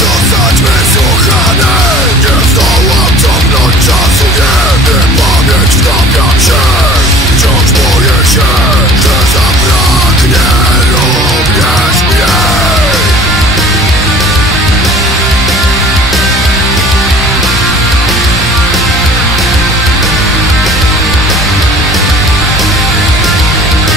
Zostać wysłuchany Nie zdołam ciągnąć czasu Wiemy pamięć nam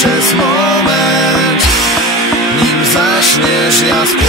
przez moment. Nim zaśniesz jasno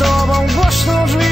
sobą głośno drzwi